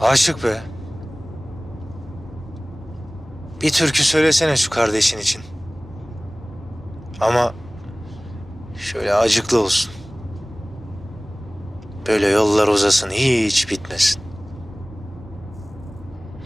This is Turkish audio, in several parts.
Aşık be. Bir türkü söylesene şu kardeşin için. Ama şöyle acıklı olsun. Böyle yollar uzasın, hiç bitmesin.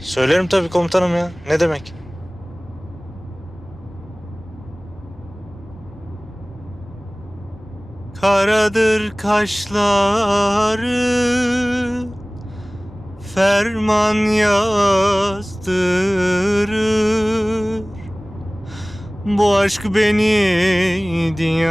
Söylerim tabii komutanım ya. Ne demek? Karadır kaşları Ferman yazdırır. Bu aşk beni diyar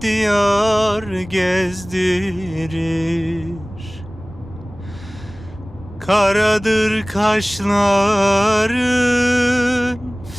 diyar gezdirir. Karadır kaşların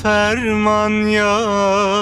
ferman yazdırır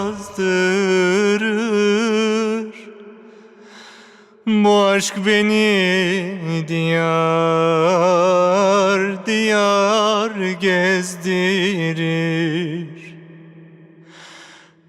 Bu aşk beni diyar diyar gezdirir.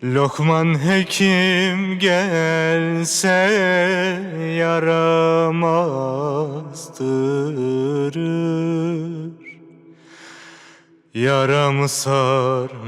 Lokman hekim gelse yaramazdır. Yaramı sarmaya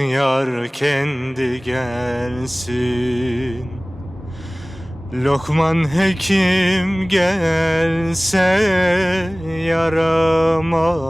yar kendi gelsin Lokman hekim gelse yaramazdır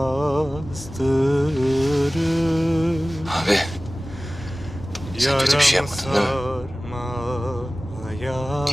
Abi Sen kötü bir şey yapmadın değil mi?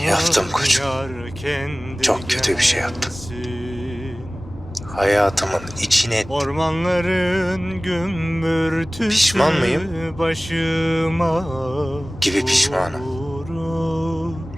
Yaptım koçum. Çok kötü bir şey yaptım. Hayatımın içine Ormanların gümbürtüsü Pişman mıyım? Başıma Gibi pişmanım.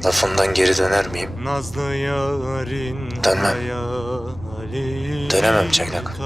Lafımdan geri döner miyim? Nazlı yarın Dönmem. Dönemem Çaylak.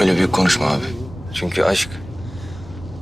Öyle büyük konuşma abi. Çünkü aşk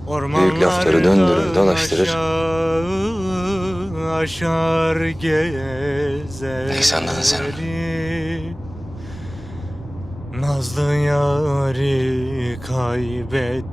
Ormanları lafları döndürür, dolaştırır. Aşar gezer Neyse, anladın sen. Nazlı yari kaybettim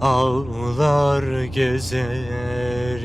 Ağlar gezerim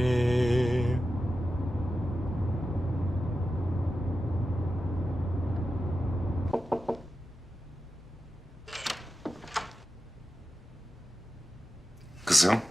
Kızım,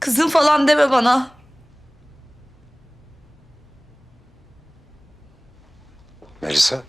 Kızım falan deme bana. Melisa.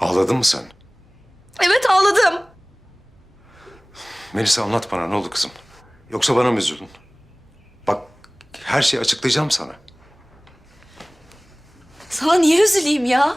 Ağladın mı sen? Evet ağladım. Melisa anlat bana ne oldu kızım? Yoksa bana mı üzüldün? Bak her şeyi açıklayacağım sana. Sana niye üzüleyim ya?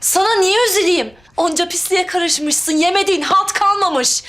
Sana niye üzüleyim? Onca pisliğe karışmışsın, yemediğin halt kalmamış.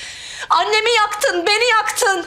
Annemi yaktın, beni yaktın.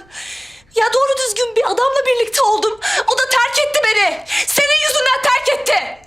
Ya doğru düzgün bir adamla birlikte oldum. O da terk etti beni. Senin yüzünden terk etti.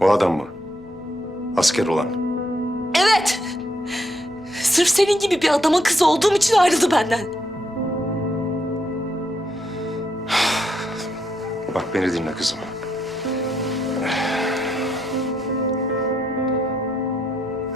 O adam mı? Asker olan. Evet. Sırf senin gibi bir adamın kızı olduğum için ayrıldı benden. Bak beni dinle kızım.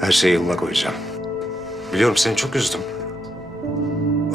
Her şeyi yoluna koyacağım. Biliyorum seni çok üzdüm.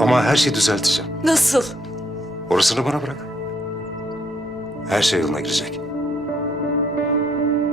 Ama her şeyi düzelteceğim. Nasıl? Orasını bana bırak. Her şey yoluna girecek.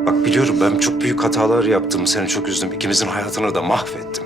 Bak biliyorum ben çok büyük hatalar yaptım. Seni çok üzdüm. İkimizin hayatını da mahvettim.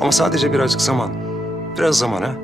Ama sadece birazcık zaman. Biraz zaman ha.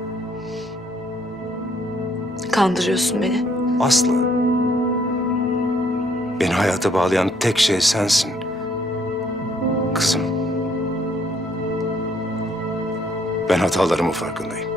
Kandırıyorsun beni. Asla. Beni hayata bağlayan tek şey sensin. Kızım. Ben hatalarımın farkındayım.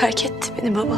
Terk etti beni baba.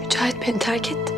Mücahit beni terk etti.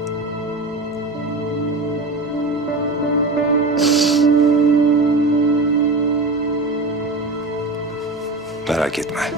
Merak etme.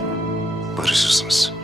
Barışırsınız.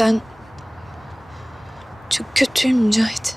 Gerçekten çok kötüyüm Mücahit.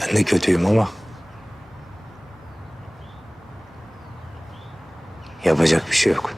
Ben de kötüyüm ama... Yapacak bir şey yok.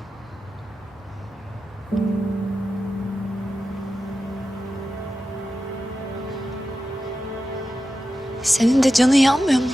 Senin de canın yanmıyor mu?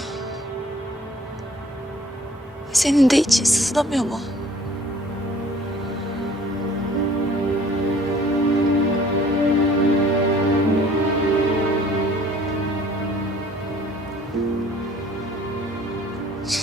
Senin de için sızlamıyor mu?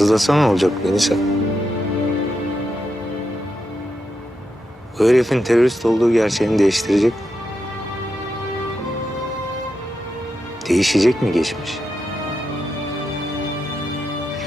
Sızlasa ne olacak Melisa? O herifin terörist olduğu gerçeğini değiştirecek. Değişecek mi geçmiş?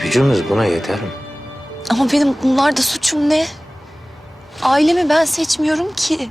Gücümüz buna yeter mi? Ama benim bunlarda suçum ne? Ailemi ben seçmiyorum ki.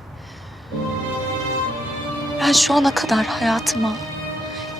Ben şu ana kadar hayatıma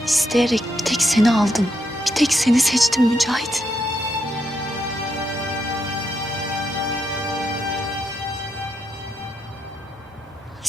isteyerek bir tek seni aldım. Bir tek seni seçtim Mücahit.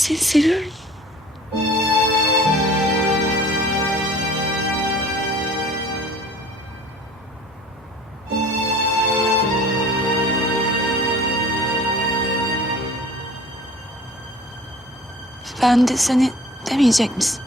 Seni seviyorum. Ben de seni demeyecek misin?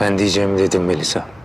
Ben diyeceğimi dedim Melisa.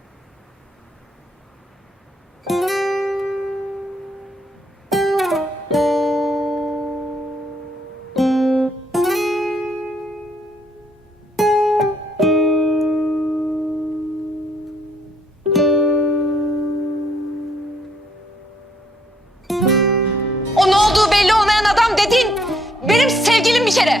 Kere.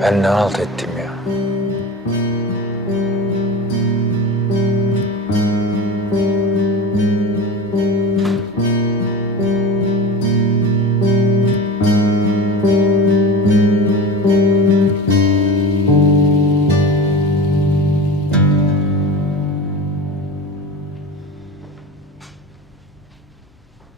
Ben ne halt ettim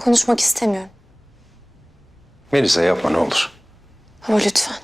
Konuşmak istemiyorum. Melisa yapma ne olur. Ama lütfen.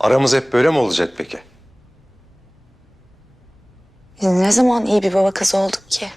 Aramız hep böyle mi olacak peki? Biz ne zaman iyi bir baba kız olduk ki?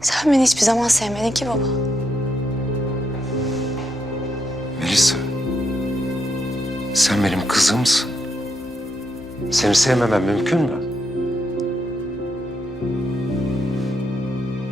Sen beni hiçbir zaman sevmedin ki baba. Melisa, sen benim kızımsın. Seni sevmemem mümkün mü?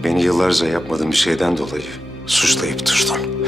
Beni yıllarca yapmadığım bir şeyden dolayı suçlayıp durdun.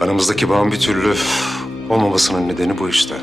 Aramızdaki bağın bir türlü olmamasının nedeni bu işte.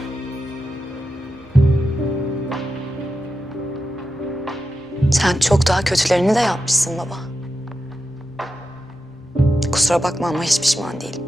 Sen çok daha kötülerini de yapmışsın baba. Kusura bakma ama hiç pişman değilim.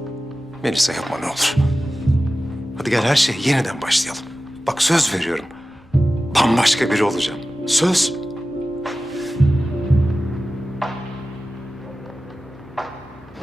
Melisa yapma ne olur. Hadi gel her şey yeniden başlayalım. Bak söz veriyorum. Bambaşka biri olacağım. Söz.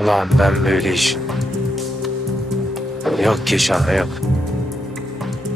Ulan ben böyle iş. Yok Keşan'a yok.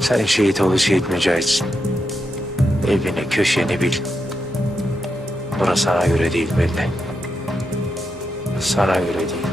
Sen şehit ol şehit mücahitsin. Evini köşeni bil. Burası sana göre değil belli. Sana göre değil.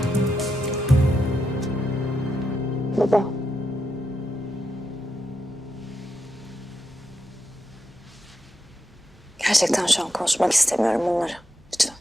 Gerçekten şu an konuşmak istemiyorum bunları. Lütfen.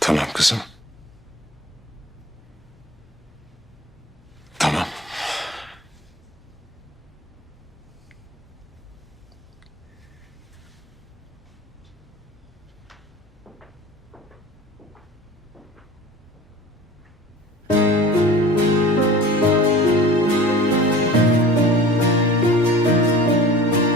Tamam kızım.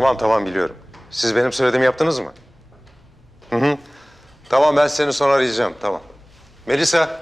Tamam tamam biliyorum. Siz benim söylediğimi yaptınız mı? Hı hı. Tamam ben seni sonra arayacağım. Tamam. Melisa.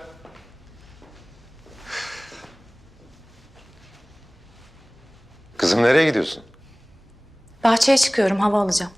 Kızım nereye gidiyorsun? Bahçeye çıkıyorum hava alacağım.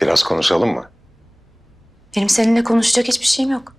Biraz konuşalım mı? Benim seninle konuşacak hiçbir şeyim yok.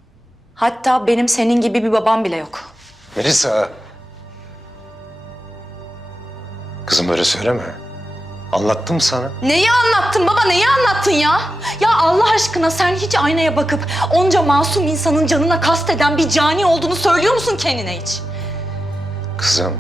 Hatta benim senin gibi bir babam bile yok. Melisa. Böyle söyleme. Anlattım sana. Neyi anlattın baba neyi anlattın ya? Ya Allah aşkına sen hiç aynaya bakıp onca masum insanın canına kasteden bir cani olduğunu söylüyor musun kendine hiç? Kızım.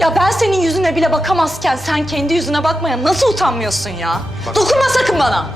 Ya ben senin yüzüne bile bakamazken sen kendi yüzüne bakmaya nasıl utanmıyorsun ya? Dokunma sakın bana.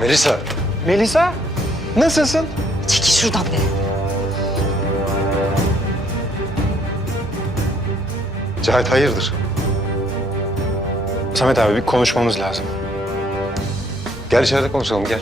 Melisa. Melisa, nasılsın? Çekil şuradan be. Cahit hayırdır? Samet abi bir konuşmamız lazım. Gel içeride konuşalım gel.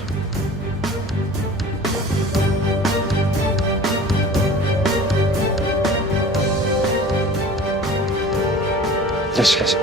Geç geç.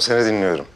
Bakalım seni dinliyorum.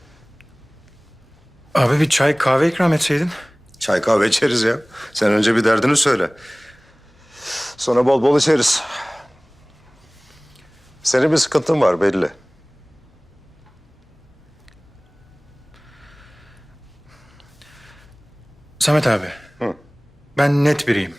Abi bir çay kahve ikram etseydin. Çay kahve içeriz ya. Sen önce bir derdini söyle. Sonra bol bol içeriz. Senin bir sıkıntın var belli. Samet abi. Ben net biriyim.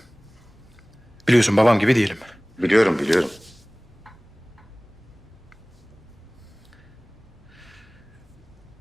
Biliyorsun babam gibi değilim. Biliyorum biliyorum.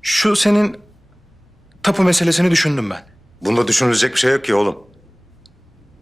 Şu senin tapu meselesini düşündüm ben. Bunda düşünülecek bir şey yok ki oğlum.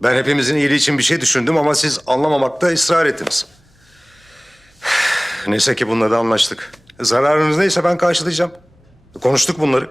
Ben hepimizin iyiliği için bir şey düşündüm ama siz anlamamakta ısrar ettiniz. Neyse ki bununla da anlaştık. Zararınız neyse ben karşılayacağım. Konuştuk bunları.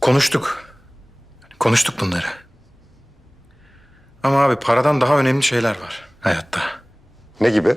Konuştuk. Konuştuk bunları. Ama abi paradan daha önemli şeyler var hayatta. Ne gibi?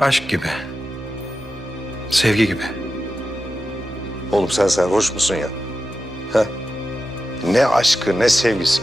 Aşk gibi. Sevgi gibi. Oğlum sen sarhoş musun ya? Ha? Ne aşkı ne sevgisi.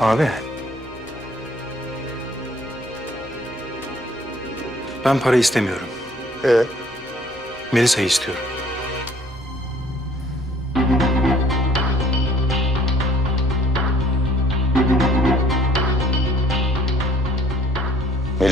Abi. Ben para istemiyorum. Ee? Melisa'yı istiyorum.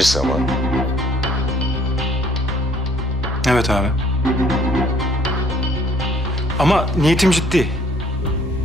verirse ama. Evet abi. Ama niyetim ciddi.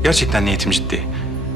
Gerçekten niyetim ciddi.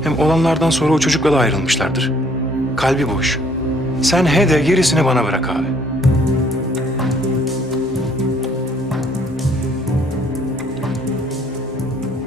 Hem olanlardan sonra o çocukla da ayrılmışlardır. Kalbi boş. Sen he de gerisini bana bırak abi.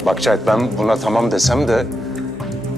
Bak Cahit ben buna tamam desem de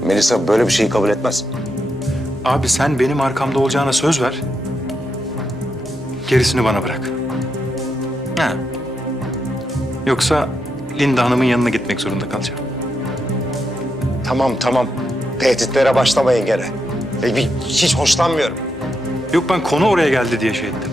Melisa böyle bir şeyi kabul etmez. Abi sen benim arkamda olacağına söz ver. Gerisini bana bırak. Ha. Yoksa Linda Hanım'ın yanına gitmek zorunda kalacağım. Tamam tamam. Tehditlere başlamayın gene. E, bir- hiç hoşlanmıyorum. Yok ben konu oraya geldi diye şey ettim.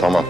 Tamam.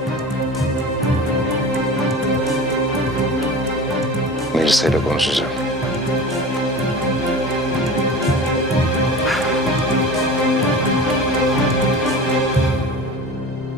Melisa ile konuşacağım.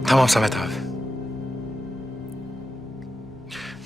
Tamam Samet abi.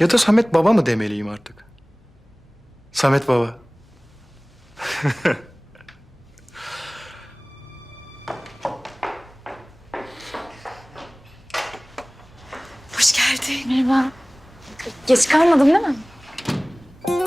Ya da Samet baba mı demeliyim artık? Samet baba. Hoş geldin. Merhaba. Geç kalmadım değil mi?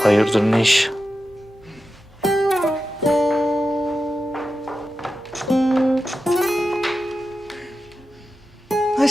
Hayırdır ne iş?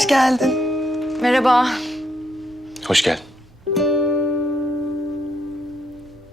Hoş geldin. Merhaba. Hoş geldin.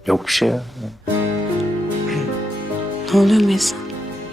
Yok bir şey ya. Ne oluyor Melisa?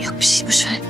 Yok bir şey boş ver.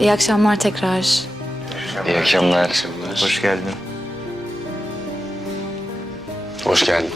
İyi akşamlar tekrar. İyi akşamlar. Hoş geldin. Hoş geldin.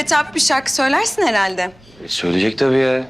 Fethi abi bir şarkı söylersin herhalde. söyleyecek tabii ya.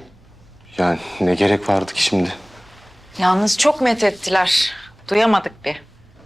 Yani ne gerek vardı ki şimdi? Yalnız çok methettiler. Duyamadık bir.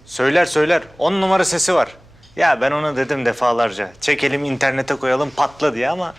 Söyler söyler. On numara sesi var. Ya ben ona dedim defalarca. Çekelim internete koyalım patla diye ama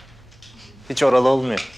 hiç oralı olmuyor.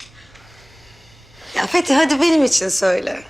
Ya Fethi hadi benim için söyle.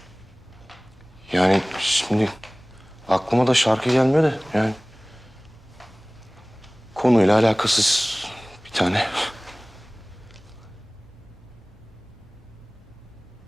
Yani şimdi aklıma da şarkı gelmiyor da yani. Konuyla alakasız tane.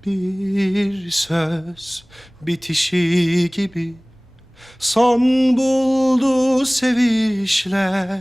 Bir söz bitişi gibi Son buldu sevişler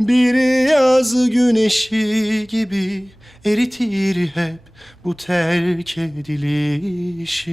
Bir yaz güneşi gibi Eritir hep bu terk edilişler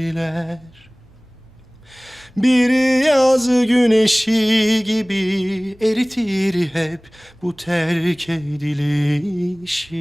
bir yaz güneşi gibi eritir hep bu terk edilişler.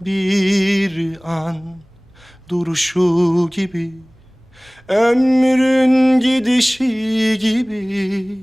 Bir an duruşu gibi ömrün gidişi gibi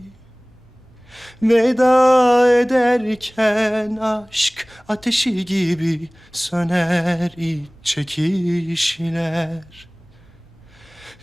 Veda ederken aşk ateşi gibi söner iç çekişler.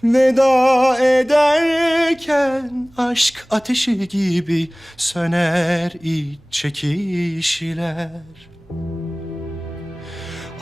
Veda ederken aşk ateşi gibi söner iç çekişler.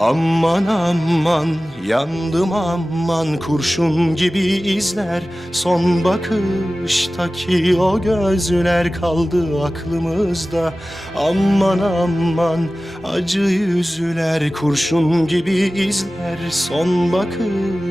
Aman aman yandım aman kurşun gibi izler. Son bakıştaki o gözler kaldı aklımızda. Aman aman acı yüzler kurşun gibi izler. Son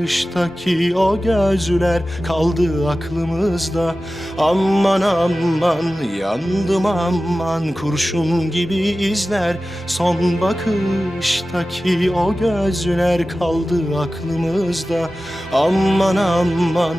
bakıştaki o gözler kaldı aklımızda. Aman aman yandım aman kurşun gibi izler. Son bakıştaki o gözler kaldı aklımızda. Aman aman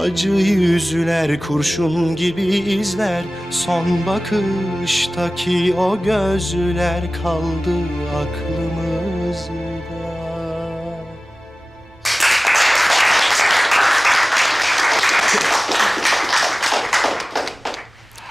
acı yüzler kurşun gibi izler. Son bakıştaki o gözler kaldı aklımızda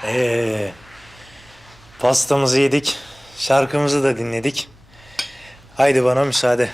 Ee, pastamızı yedik, şarkımızı da dinledik. Haydi bana müsaade.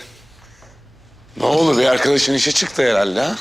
Ne oldu bir arkadaşın işe çıktı herhalde ha?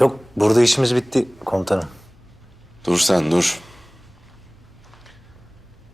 Yok, burada işimiz bitti komutanım. Dur sen dur.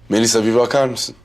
Melisa bir bakar mısın?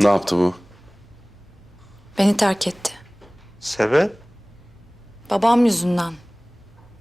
Ne yaptı bu? Beni terk etti. Sebep? Babam yüzünden.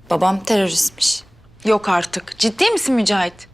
Babam teröristmiş. Yok artık. Ciddi misin Mücahit?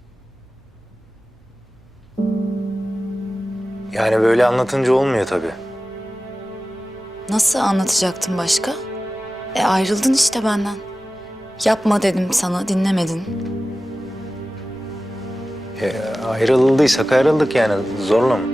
Yani böyle anlatınca olmuyor tabii. Nasıl anlatacaktım başka? E ayrıldın işte benden. Yapma dedim sana, dinlemedin. E, ayrıldıysak ayrıldık yani. Zorla mı?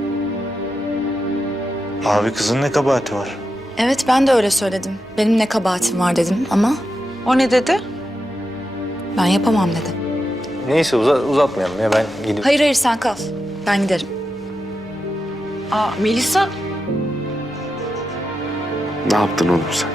Abi kızın ne kabahati var? Evet ben de öyle söyledim. Benim ne kabahatim var dedim ama O ne dedi? ben yapamam dedi. Neyse uza- uzatmayalım ya ben gidip... Hayır hayır sen kal. Ben giderim. Aa Melisa Ne yaptın oğlum sen?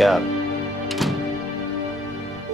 Ya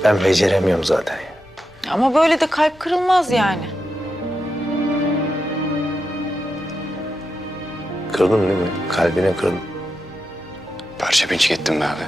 ben beceremiyorum zaten ya. ama böyle de kalp kırılmaz yani. Kırdım değil mi? Kalbini kırdım. Parça pinçik ettim be abi.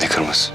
Ne kırması?